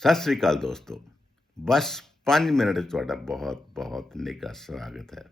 ਸਤਿ ਸ੍ਰੀ ਅਕਾਲ ਦੋਸਤੋ। ਬਸ 5 ਮਿੰਟ ਤੁਹਾਡਾ ਬਹੁਤ ਬਹੁਤ ਨਿੱਘਾ ਸਵਾਗਤ ਹੈ।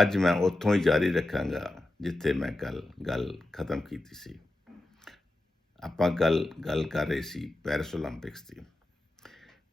ਅੱਜ ਮੈਂ ਉੱਥੋਂ ਹੀ ਜਾਰੀ ਰੱਖਾਂਗਾ, ਜਿੱਥੇ ਮੈਂ ਕੱਲ ਗੱਲ ਖਤਮ ਕੀਤੀ ਸੀ। ਆਪਾਂ ਗੱਲ ਗੱਲ ਕਰ ਰਹੇ ਸੀ ਪੈਰਿਸ 올림픽ਸ ਦੀ।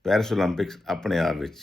ਪੈਰਿਸ 올림픽ਸ ਆਪਣੇ ਆਪ ਵਿੱਚ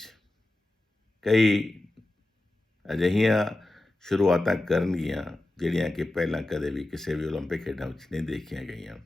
ਕਈ ਅਜਿਹੀਆਂ ਸ਼ੁਰੂਆਤਾਂ ਕਰਨਗੀਆਂ, ਜਿਹੜੀਆਂ ਕਿ ਪਹਿਲਾਂ ਕਦੇ ਵੀ ਕਿਸੇ ਵੀ 올림픽 ਖੇਡਾਂ ਵਿੱਚ ਨਹੀਂ ਦੇਖੀਆਂ ਗਈਆਂ।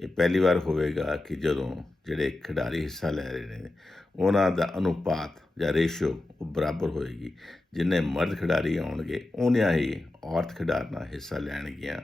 ਇਹ ਪਹਿਲੀ ਵਾਰ ਹੋਵੇਗਾ ਕਿ ਜਦੋਂ ਜਿਹੜੇ ਖਿਡਾਰੀ ਹਿੱਸਾ ਲੈ ਰਹੇ ਨੇ, ਉਹਨਾਂ ਦਾ ਅਨੁਪਾਤ ਜਾਂ ਰੇਸ਼ੋ ਉਹ ਬਰਾਬਰ ਹੋਏਗੀ। ਜਿੰਨੇ ਮਰਦ ਖਿਡਾਰੀ ਆਉਣਗੇ ਉਹਨਾਂ ਹੀ ਔਰਤ ਖਿਡਾਰਨਾ ਹਿੱਸਾ ਲੈਣਗੀਆਂ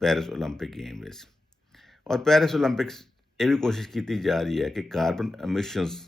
ਪੈਰਿਸ 올림픽 ਗੇਮ ਵਿੱਚ। ਔਰ ਪੈਰਿਸ 올림픽ਸ ਇਹ ਵੀ ਕੋਸ਼ਿਸ਼ ਕੀਤੀ ਜਾ ਰਹੀ ਹੈ ਕਿ ਕਾਰਬਨ ਐਮਿਸ਼ਨਸ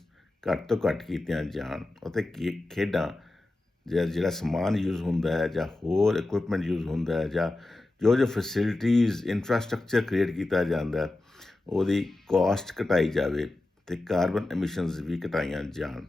ਘੱਟ ਤੋਂ ਘੱਟ ਕੀਤੀਆਂ ਜਾਣ ਅਤੇ ਖੇਡਾਂ ਜਿਹੜਾ ਸਮਾਨ ਯੂਜ਼ ਹੁੰਦਾ ਹੈ ਜਾਂ ਹੋਰ ਇਕਵਿਪਮੈਂਟ ਯੂਜ਼ ਹੁੰਦਾ ਹੈ ਜਾਂ ਜੋ ਜੋ ਫੈਸਿਲਿਟੀਜ਼ ਇਨਫਰਾਸਟ੍ਰਕਚਰ ਕ੍ਰੀਏਟ ਕੀਤਾ ਜਾਂਦਾ, ਉਹਦੀ ਕਾਸਟ ਘਟਾਈ ਜਾਵੇ ਤੇ ਕਾਰਬਨ ਐਮਿਸ਼ਨਸ ਵੀ ਘਟਾਈਆਂ ਜਾਣ।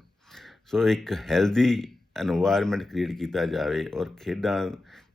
ਸੋ ਇੱਕ ਹੈਲਦੀ এনवायरमेंट ਕ੍ਰੀਏਟ ਕੀਤਾ ਜਾਵੇ ਔਰ ਖੇਡਾਂ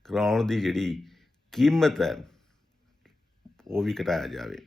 ਕਰਾਉਣ ਦੀ ਜਿਹੜੀ ਕੀਮਤ ਹੈ, ਉਹ ਵੀ ਘਟਾਇਆ ਜਾਵੇ।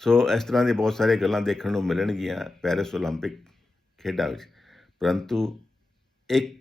ਸੋ ਇਸ ਤਰ੍ਹਾਂ ਦੇ ਬਹੁਤ ਸਾਰੇ ਗੱਲਾਂ ਦੇਖਣ ਨੂੰ ਮਿਲਣਗੀਆਂ ਪੈਰਿਸ 올림픽 ਖੇਡਾਂ ਵਿੱਚ। ਪਰੰਤੂ ਇੱਕ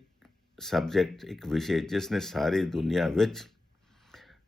ਸਬਜੈਕਟ ਇੱਕ ਵਿਸ਼ੇ ਜਿਸ ਨੇ ਸਾਰੀ ਦੁਨੀਆ ਵਿੱਚ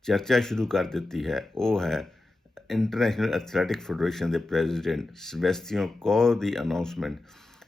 ਚਰਚਾ ਸ਼ੁਰੂ ਕਰ ਦਿੱਤੀ ਹੈ। ਉਹ ਹੈ ਇੰਟਰਨੈਸ਼ਨਲ ਐਥਲੈਟਿਕ ਫੈਡਰੇਸ਼ਨ ਦੇ ਪ੍ਰੈਜ਼ੀਡੈਂਟ ਸਬੈਸਟੀਅਨ ਕੋ ਦੀ ਅਨਾਉਂਸਮੈਂਟ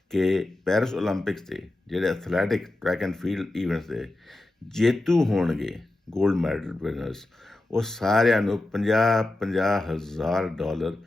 ਕਿ ਪੈਰਿਸ 올림픽ਸ ਦੇ ਜਿਹੜੇ athletic track and field events ਦੇ ਜੇਤੂ ਹੋਣਗੇ 골ਡ ਮੈਡਲ ਵਿਨਰਸ ਉਹ ਸਾਰਿਆਂ ਨੂੰ 50 50000 ਡਾਲਰ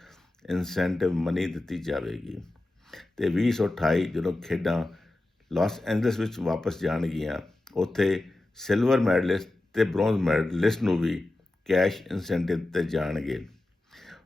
ਇਨਸੈਂਟਿਵ ਮਨੀ ਦਿੱਤੀ ਜਾਵੇਗੀ। ਤੇ 2028 ਜਦੋਂ ਖੇਡਾਂ ਲਾਸ ਐਂਜਲਸ ਵਿੱਚ ਵਾਪਸ ਜਾਣਗੀਆਂ, ਉੱਥੇ ਸਿਲਵਰ ਮੈਡਲਿਸਟ ਤੇ ਬ੍ਰੌਂਜ਼ ਮੈਡਲਿਸਟ ਨੂੰ ਵੀ ਕੈਸ਼ ਇਨਸੈਂਟਿਵ ਤੇ ਜਾਣਗੇ।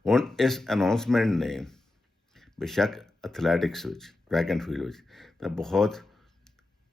ਹੁਣ ਇਸ ਅਨਾਉਂਸਮੈਂਟ ਨੇ ਬੇਸ਼ੱਕ ਐਥਲੈਟਿਕਸ ਵਿੱਚ ਟਰੈਕ ਐਂਡ ਫੀਲਡ ਵਿੱਚ ਤਾਂ ਬਹੁਤ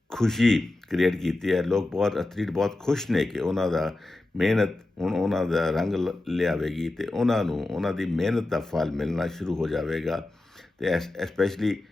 ਖੁਸ਼ੀ ਕ੍ਰੀਏਟ ਕੀਤੀ ਹੈ। ਲੋਕ ਬਹੁਤ ਐਥਲੀਟ ਬਹੁਤ ਖੁਸ਼ ਨੇ ਕਿ ਉਹਨਾਂ ਦਾ ਮਿਹਨਤ, ਹੁਣ ਉਹਨਾਂ ਦਾ ਰੰਗ ਲ- ਲਿਆਵੇਗੀ ਤੇ ਉਹਨਾਂ ਨੂੰ ਉਹਨਾਂ ਦੀ ਮਿਹਨਤ ਦਾ ਫਲ ਮਿਲਣਾ ਸ਼ੁਰੂ ਹੋ ਜਾਵੇਗਾ। ਤੇ ਐਸਪੈਸ਼ਲੀ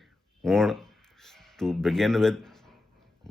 ਹੁਣ ਟੂ ਬਿਗਿਨ ਵਿਦ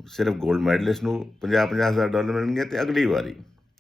ਸਿਰਫ 골ਡ ਮੈਡਲਿਸਟ ਨੂੰ 50-50000 ਡਾਲਰ ਮਿਲਣਗੇ ਤੇ ਅਗਲੀ ਵਾਰੀ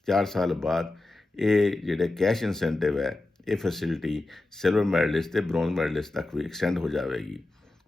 4 ਸਾਲ ਬਾਅਦ ਇਹ ਜਿਹੜੇ ਕੈਸ਼ ਇਨਸੈਂਟਿਵ ਹੈ, ਇਹ ਫੈਸਿਲਿਟੀ ਸਿਲਵਰ ਮੈਡਲਿਸਟ ਤੇ ਬ੍ਰੌਂਜ਼ ਮੈਡਲਿਸਟ ਤੱਕ ਵੀ ਐਕਸਟੈਂਡ ਹੋ ਜਾਵੇਗੀ।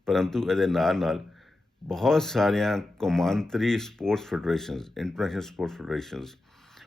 ਪਰੰਤੂ ਇਹਦੇ ਨਾਲ ਨਾਲ ਬਹੁਤ ਸਾਰੀਆਂ ਕੌਮਾਂਤਰੀ sports federations international sports federations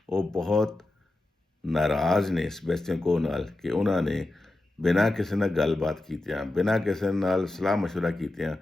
ਉਹ ਬਹੁਤ ਨਾਰਾਜ਼ ਨੇ ਇਸ ਸਬੈਸਟੀਅਨ ਕੋ ਨਾਲ ਕਿ ਉਹਨਾਂ ਨੇ ਬਿਨਾਂ ਕਿਸੇ ਨਾਲ ਗੱਲਬਾਤ ਕੀਤਿਆਂ, ਬਿਨਾਂ ਕਿਸੇ ਨਾਲ ਸਲਾਹ مشورہ ਕੀਤਿਆਂ,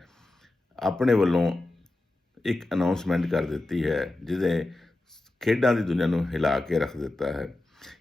ਆਪਣੇ ਵੱਲੋਂ ਇੱਕ ਅਨਾਉਂਸਮੈਂਟ ਕਰ ਦਿੱਤੀ ਹੈ, ਜਿਹਦੇ ਖੇਡਾਂ ਦੀ ਦੁਨੀਆ ਨੂੰ ਹਿਲਾ ਕੇ ਰੱਖ ਦਿੱਤਾ ਹੈ।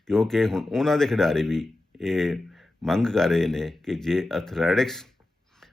ਕਿਉਂਕਿ ਹੁਣ ਉਹਨਾਂ ਦੇ ਖਿਡਾਰੀ ਵੀ ਇਹ ਮੰਗ ਕਰ ਰਹੇ ਨੇ ਕਿ ਜੇ ਐਥਲੈਟਿਕਸ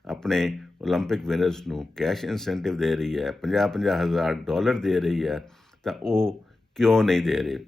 ਆਪਣੇ 올림픽 ਵਿਨਰਸ ਨੂੰ ਕੈਸ਼ ਇਨਸੈਂਟਿਵ ਦੇ ਰਹੀ ਹੈ 50 ਹਜ਼ਾਰ ਡਾਲਰ ਦੇ ਰਹੀ ਹੈ, ਤਾਂ ਉਹ ਕਿਉਂ ਨਹੀਂ ਦੇ ਰਹੇ?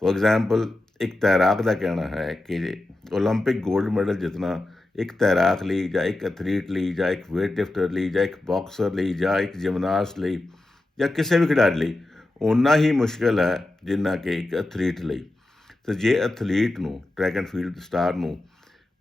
ਫੋਰ ਐਗਜ਼ਾਮਪਲ ਇੱਕ ਤੈਰਾਕ ਦਾ ਕਹਿਣਾ ਹੈ ਕਿ 올림픽 골ਡ ਮੈਡਲ ਜਿੰਨਾ ਇੱਕ ਤੈਰਾਕ ਲਈ ਜਾਂ ਇੱਕ ਐਥਲੀਟ ਲਈ ਜਾਂ ਇੱਕ weight lifter ਲਈ ਜਾਂ ਇੱਕ ਬਾਕਸਰ ਲਈ ਜਾਂ ਇੱਕ ਜਿਮਨਾਸਟ ਲਈ ਜਾਂ ਕਿਸੇ ਵੀ ਖਿਡਾਰੀ ਲਈ ਉਨਾ ਹੀ ਮੁਸ਼ਕਲ ਹੈ ਜਿੰਨਾ ਕਿ ਇੱਕ ਐਥਲੀਟ ਲਈ। ਤੇ ਜੇ ਐਥਲੀਟ ਨੂੰ ਟਰੈਕ ਐਂਡ ਫੀਲਡ ਸਟਾਰ ਨੂੰ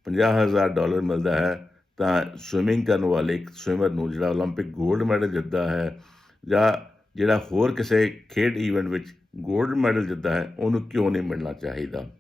50000 ਡਾਲਰ ਮਿਲਦਾ ਹੈ, ਤਾਂ ਸਵਿਮਿੰਗ ਕਰਨ ਵਾਲੇ ਇੱਕ ਸਵਿਮਰ ਨੂੰ ਜਿਹੜਾ 올림픽 골ਡ ਮੈਡਲ ਜਿੱਤਦਾ ਹੈ ਜਾਂ ਜਿਹੜਾ ਹੋਰ ਕਿਸੇ ਖੇਡ ਇਵੈਂਟ ਵਿੱਚ 골ਡ ਮੈਡਲ ਜਿੱਤਦਾ ਹੈ, ਉਹਨੂੰ ਕਿਉਂ ਨਹੀਂ ਮਿਲਣਾ ਚਾਹੀਦਾ?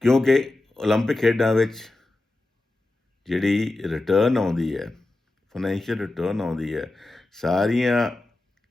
ਕਿਉਂਕਿ 올림픽 ਖੇਡਾਂ ਵਿੱਚ ਜਿਹੜੀ ਰਿਟਰਨ ਆਉਂਦੀ ਹੈ ਫਾਈਨੈਂਸ਼ੀਅਲ ਰਿਟਰਨ ਆਉਂਦੀ ਹੈ ਸਾਰੀਆਂ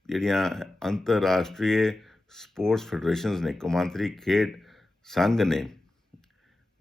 ਜਿਹੜੀਆਂ ਅੰਤਰਰਾਸ਼ਟਰੀ ਸਪੋਰਟਸ ਫੈਡਰੇਸ਼ਨਸ ਨੇ ਕੌਮਾਂਤਰੀ ਖੇਡ ਸੰਘ ਨੇ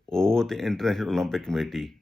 ਉਹ ਤੇ ਇੰਟਰਨੈਸ਼ਨਲ 올림픽 ਕਮੇਟੀ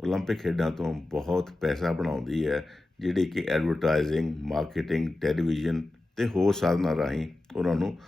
올림픽 ਖੇਡਾਂ ਤੋਂ ਬਹੁਤ ਪੈਸਾ ਬਣਾਉਂਦੀ ਹੈ ਜਿਹੜੀ ਕਿ ਐਡਵਰਟਾਈਜ਼ਿੰਗ ਮਾਰਕੀਟਿੰਗ ਟੈਲੀਵਿਜ਼ਨ ਤੇ ਹੋਰ ਸਾਧਨਾਂ ਰਾਹੀਂ ਉਹਨਾਂ ਨੂੰ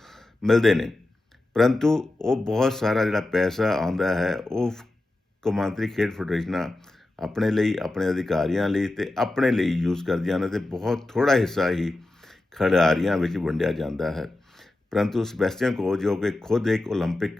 ਮਿਲਦੇ ਨੇ ਪਰੰਤੂ ਉਹ ਬਹੁਤ ਸਾਰਾ ਜਿਹੜਾ ਪੈਸਾ ਆਉਂਦਾ ਹੈ ਉਹ ਕੌਮਾਂਤਰੀ ਖੇਡ ਫੈਡਰੇਸ਼ਨਾਂ ਆਪਣੇ ਲਈ ਆਪਣੇ ਅਧਿਕਾਰੀਆਂ ਲਈ ਤੇ ਆਪਣੇ ਲਈ ਯੂਜ਼ ਕਰਦੀਆਂ ਨੇ ਤੇ ਬਹੁਤ ਥੋੜਾ ਹਿੱਸਾ ਹੀ ਖਿਡਾਰੀਆਂ ਵਿੱਚ ਵੰਡਿਆ ਜਾਂਦਾ ਹੈ ਪਰੰਤੂ ਸਬੈਸਟੀਅਨ ਕੋ ਜੋ ਕਿ ਖੁਦ ਇੱਕ 올림픽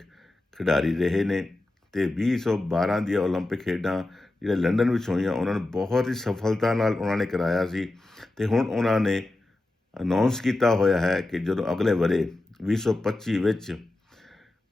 ਖਿਡਾਰੀ ਰਹੇ ਨੇ ਤੇ 2012 ਦੀਆਂ 올림픽 ਖੇਡਾਂ ਜਿਹੜੇ ਲੰਡਨ ਵਿੱਚ ਹੋਈਆਂ ਉਹਨਾਂ ਨੂੰ ਬਹੁਤ ਹੀ ਸਫਲਤਾ ਨਾਲ ਉਹਨਾਂ ਨੇ ਕਰਾਇਆ ਸੀ ਤੇ ਹੁਣ ਉਹਨਾਂ ਨੇ ਅਨਾਉਂਸ ਕੀਤਾ ਹੋਇਆ ਹੈ ਕਿ ਜਦੋਂ ਅਗਲੇ ਵਰੇ 2025 ਵਿੱਚ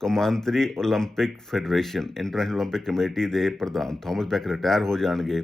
ਕੌਮਾਂਤਰੀ 올림픽 ਫੈਡਰੇਸ਼ਨ, ਇੰਟਰਨੈਸ਼ਨਲ 올림픽 ਕਮੇਟੀ ਦੇ ਪ੍ਰਧਾਨ ਥਾਮਸ ਬੈਕ ਰਿਟਾਇਰ ਹੋ ਜਾਣਗੇ,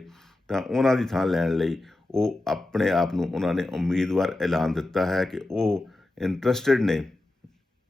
ਤਾਂ ਉਹਨਾਂ ਦੀ ਥਾਂ ਲੈਣ ਲਈ ਉਹ ਆਪਣੇ ਆਪ ਨੂੰ ਉਹਨਾਂ ਨੇ ਉਮੀਦਵਾਰ ਐਲਾਨ ਦਿੱਤਾ ਹੈ ਕਿ ਉਹ ਇੰਟਰਸਟਿਡ ਨੇ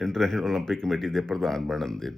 ਇੰਟਰਨੈਸ਼ਨਲ 올림픽 ਕਮੇਟੀ ਦੇ ਪ੍ਰਧਾਨ ਬਣਨ ਦੇ।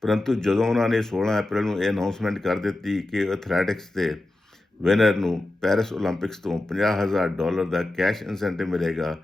ਪਰੰਤੂ ਜਦੋਂ ਉਹਨਾਂ ਨੇ 16 ਅਪ੍ਰੈਲ ਨੂੰ ਇਹ ਅਨਾਉਂਸਮੈਂਟ ਕਰ ਦਿੱਤੀ ਕਿ ਐਥਲੈਟਿਕਸ ਦੇ ਵਿਨਰ ਨੂੰ ਪੈਰਿਸ 올림픽ਸ ਤੋਂ 50000 ਡਾਲਰ ਦਾ ਕੈਸ਼ ਇਨਸੈਂਟਿਵ ਮਿਲੇਗਾ,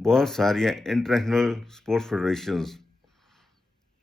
ਬਹੁਤ ਸਾਰੀਆਂ ਇੰਟਰਨੈਸ਼ਨਲ ਸਪੋਰਟਸ ਫੈਡਰੇਸ਼ਨਸ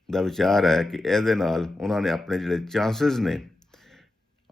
ਦਾ ਵਿਚਾਰ ਹੈ ਕਿ ਇਹਦੇ ਨਾਲ ਉਹਨਾਂ ਨੇ ਆਪਣੇ ਜਿਹੜੇ ਚਾਂਸਸ ਨੇ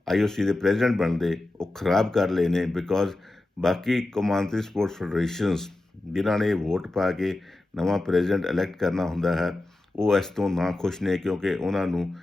ਆਈਓਸੀ ਦੇ ਪ੍ਰੈਜ਼ੀਡੈਂਟ ਬਣਦੇ ਉਹ ਖਰਾਬ ਕਰ ਲਏ ਨੇ ਬਿਕੋਜ਼ ਬਾਕੀ ਕੌਮਾਂਤਰੀ ਸਪੋਰਟਸ ਫੈਡਰੇਸ਼ਨਸ ਜਿਨ੍ਹਾਂ ਨੇ ਵੋਟ ਪਾ ਕੇ ਨਵਾਂ ਪ੍ਰੈਜ਼ੀਡੈਂਟ ਇਲੈਕਟ ਕਰਨਾ ਹੁੰਦਾ ਹੈ ਉਹ ਇਸ ਤੋਂ ਨਾ ਖੁਸ਼ ਨੇ ਕਿਉਂਕਿ ਉਹਨਾਂ ਨੂੰ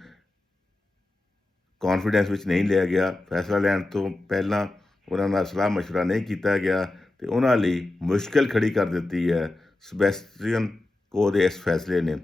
ਕੌਨਫੀਡੈਂਸ ਵਿੱਚ ਨਹੀਂ ਲਿਆ ਗਿਆ ਫੈਸਲਾ ਲੈਣ ਤੋਂ ਪਹਿਲਾਂ ਉਹਨਾਂ ਨਾਲ ਸਲਾਹ مشورہ ਨਹੀਂ ਕੀਤਾ ਗਿਆ ਤੇ ਉਹਨਾਂ ਲਈ ਮੁਸ਼ਕਲ ਖੜੀ ਕਰ ਦਿੱਤੀ ਹੈ ਸਬੈਸਟੀਅਨ ਕੋ ਦੇ ਇਸ ਫੈਸਲੇ ਨੇ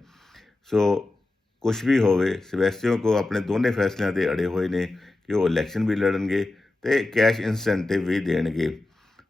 ਸੋ ਕੁਝ ਵੀ ਹੋਵੇ ਸਬੈਸਟੀਅਨ ਕੋ ਆਪਣੇ ਦੋਨੇ ਫੈਸਲਿਆਂ ਤੇ ਅੜੇ ਹੋਏ ਨੇ ਕਿ ਉਹ ਇਲੈਕਸ਼ਨ ਵੀ ਲੜਨਗੇ ਤੇ ਕੈਸ਼ ਇਨਸੈਂਟਿਵ ਵੀ ਦੇਣਗੇ।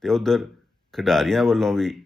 ਤੇ ਉਧਰ ਖਿਡਾਰੀਆਂ ਵੱਲੋਂ ਵੀ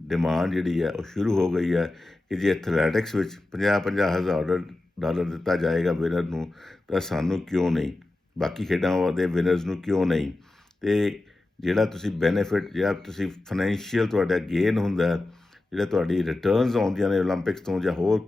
ਡਿਮਾਂਡ ਜਿਹੜੀ ਹੈ ਉਹ ਸ਼ੁਰੂ ਹੋ ਗਈ ਹੈ ਕਿ ਜੇ ਐਥਲੈਟਿਕਸ ਵਿੱਚ 50-50 ਹਜ਼ਾਰ ਡਾਲਰ ਦਿੱਤਾ ਜਾਏਗਾ ਵਿਨਰ ਨੂੰ, ਤਾਂ ਸਾਨੂੰ ਕਿਉਂ ਨਹੀਂ? ਬਾਕੀ ਖੇਡਾਂ ਦੇ ਵਿਨਰਸ ਨੂੰ ਕਿਉਂ ਨਹੀਂ? ਤੇ ਜਿਹੜਾ ਤੁਸੀਂ ਬੈਨੀਫਿਟ ਜਿਹੜਾ ਤੁਸੀਂ ਫਾਈਨੈਂਸ਼ੀਅਲ ਤੁਹਾਡਾ ਗੇਨ ਹੁੰਦਾ ਜਿਹੜੇ ਤੁਹਾਡੀ ਰਿਟਰਨਸ ਆਉਂਦੀਆਂ ਨੇ 올림픽ਸ ਤੋਂ ਜਾਂ ਹੋਰ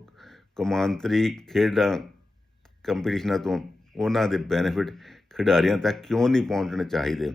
ਕਮਾਂਤਰੀ ਖੇਡਾਂ ਕੰਪੀਟੀਸ਼ਨਾਂ ਤੋਂ, ਉਹਨਾਂ ਦੇ ਬੈਨੀਫਿਟ ਖਿਡਾਰੀਆਂ ਤੱਕ ਕਿਉਂ ਨਹੀਂ ਪਹੁੰਚਣੇ ਚਾਹੀਦੇ?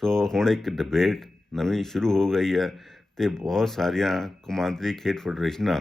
ਸੋ ਹੁਣ ਇੱਕ ਡਿਬੇਟ ਨਵੀਂ ਸ਼ੁਰੂ ਹੋ ਗਈ ਹੈ ਤੇ ਬਹੁਤ ਸਾਰੀਆਂ ਕਮਾਂਤਰੀ ਖੇਡ ਫੈਡਰੇਸ਼ਨਾਂ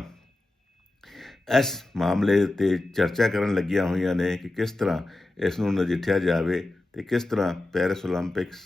ਇਸ ਮਾਮਲੇ ਤੇ ਚਰਚਾ ਕਰਨ ਲੱਗੀਆਂ ਹੋਈਆਂ ਨੇ ਕਿ ਕਿਸ ਤਰ੍ਹਾਂ ਇਸ ਨੂੰ ਨਜਿੱਠਿਆ ਜਾਵੇ ਤੇ ਕਿਸ ਤਰ੍ਹਾਂ ਪੈਰਿਸ 올림픽ਸ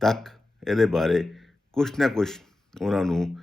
ਤੱਕ ਇਹਦੇ ਬਾਰੇ ਕੁਛ ਨਾ ਕੁਛ ਉਹਨਾਂ ਨੂੰ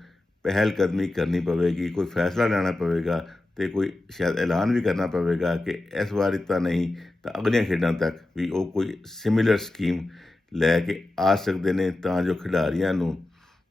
ਪਹਿਲ ਕਦਮੀ ਕਰਨੀ ਪਵੇਗੀ, ਕੋਈ ਫੈਸਲਾ ਲੈਣਾ ਪਵੇਗਾ ਤੇ ਕੋਈ ਸ਼ਾਇਦ ਐਲਾਨ ਵੀ ਕਰਨਾ ਪਵੇਗਾ ਕਿ ਇਸ ਵਾਰੀ ਤਾਂ ਨਹੀਂ, ਤਾਂ ਅਗਲੀਆਂ ਖੇਡਾਂ ਤੱਕ ਵੀ ਉਹ ਕੋਈ ਸਿਮਿਲਰ ਸਕੀਮ ਲੈ ਕੇ ਆ ਸਕਦੇ ਨੇ, ਤਾਂ ਜੋ ਖਿਡਾਰੀਆਂ ਨੂੰ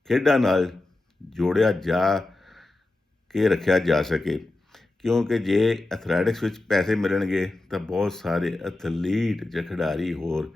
ਖੇਡਾਂ ਨਾਲ ਜੋੜਿਆ ਜਾ ਕੇ ਰੱਖਿਆ ਜਾ ਸਕੇ। ਕਿਉਂਕਿ ਜੇ ਐਥਲੈਟਿਕਸ ਵਿੱਚ ਪੈਸੇ ਮਿਲਣਗੇ, ਤਾਂ ਬਹੁਤ ਸਾਰੇ ਐਥਲੀਟ ਜਾਂ ਖਿਡਾਰੀ ਹੋਰ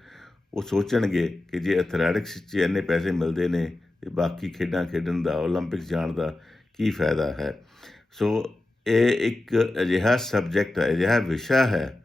ਉਹ ਸੋਚਣਗੇ ਕਿ ਜੇ ਐਥਲੈਟਿਕਸ 'ਚ ਇੰਨੇ ਪੈਸੇ ਮਿਲਦੇ ਨੇ ਤੇ ਬਾਕੀ ਖੇਡਾਂ ਖੇਡਣ ਦਾ 올림픽ਸ ਜਾਣ ਦਾ ਕੀ ਫਾਇਦਾ ਹੈ? ਸੋ ਇਹ ਇੱਕ ਅਜਿਹਾ ਸਬਜੈਕਟ ਹੈ, ਅਜਿਹਾ ਵਿਸ਼ਾ ਹੈ,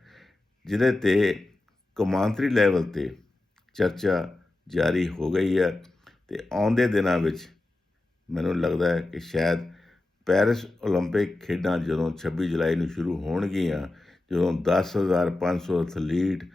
ਜਿਹਦੇ ਤੇ ਕੌਮਾਂਤਰੀ ਲੈਵਲ ਤੇ ਚਰਚਾ ਜਾਰੀ ਹੋ ਗਈ ਹੈ ਤੇ ਆਉਂਦੇ ਦਿਨਾਂ ਵਿੱਚ ਮੈਨੂੰ ਲੱਗਦਾ ਹੈ ਕਿ ਸ਼ਾਇਦ ਪੈਰਿਸ 올림픽 ਖੇਡਾਂ ਜਦੋਂ 26 ਜੁਲਾਈ ਨੂੰ ਸ਼ੁਰੂ ਹੋਣਗੀਆਂ, ਜਦੋਂ 10500 ਐਥਲੀਟ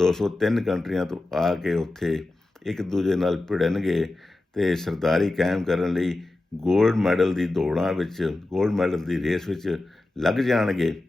203 ਕੰਟਰੀਆਂ ਤੋਂ ਆ ਕੇ ਉੱਥੇ ਇੱਕ ਦੂਜੇ ਨਾਲ ਭਿੜਨਗੇ ਤੇ ਸਰਦਾਰੀ ਕਾਇਮ ਕਰਨ ਲਈ 골ਡ ਮੈਡਲ ਦੀ ਦੌੜਾਂ ਵਿੱਚ 골ਡ ਮੈਡਲ ਦੀ ਰੇਸ ਵਿੱਚ ਲੱਗ ਜਾਣਗੇ,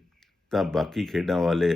ਤਾਂ ਬਾਕੀ ਖੇਡਾਂ ਵਾਲੇ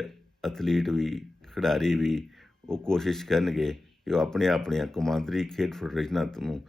ਐਥਲੀਟ ਵੀ, ਖਿਡਾਰੀ ਵੀ ਉਹ ਕੋਸ਼ਿਸ਼ ਕਰਨਗੇ ਕਿ ਉਹ ਆਪਣੇ ਆਪਣੀਆਂ ਕੌਮਾਂਤਰੀ ਖੇਡ ਫੈਡਰੇਸ਼ਨਾਂ ਨੂੰ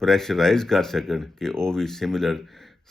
ਪ੍ਰੈਸ਼ਰਾਈਜ਼ ਕਰ ਸਕਣ ਕਿ ਉਹ ਵੀ ਸਿਮਿਲਰ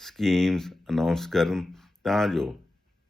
ਸਕੀਮਸ ਅਨਾਉਂਸ ਕਰਨ, ਤਾਂ ਜੋ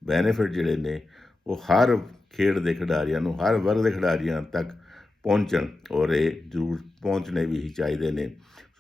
ਬੈਨੀਫਿਟ ਜਿਹੜੇ ਨੇ ਉਹ ਹਰ ਖੇਡ ਦੇ ਖਿਡਾਰੀਆਂ ਨੂੰ, ਹਰ ਵਰਗ ਦੇ ਖਿਡਾਰੀਆਂ ਤੱਕ ਪਹੁੰਚਣ ਔਰ ਇਹ ਜ਼ਰੂਰ ਪਹੁੰਚਣੇ ਵੀ ਹੀ ਚਾਹੀਦੇ ਨੇ।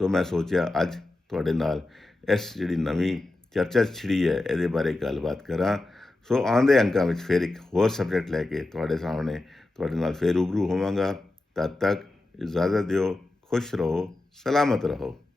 ਸੋ ਮੈਂ ਸੋਚਿਆ ਅੱਜ ਤੁਹਾਡੇ ਨਾਲ ਇਸ ਜਿਹੜੀ ਨਵੀਂ ਚਰਚਾ ਛਿੜੀ ਹੈ, ਇਹਦੇ ਬਾਰੇ ਗੱਲਬਾਤ ਕਰਾਂ। ਸੋ ਆਉਂਦੇ ਅੰਕਾਂ ਵਿੱਚ ਫਿਰ ਇੱਕ ਹੋਰ ਸਬਜੈਕਟ ਲੈ ਕੇ ਤੁਹਾਡੇ ਸਾਹਮਣੇ ਤੁਹਾਡੇ ਨਾਲ ਫਿਰ ਰੂਬਰੂ ਹੋਵਾਂਗਾ। ਤਦ ਤੱਕ ਇਜਾਜ਼ਤ ਦਿਓ, ਖੁਸ਼ ਰਹੋ, ਸਲਾਮਤ ਰਹੋ।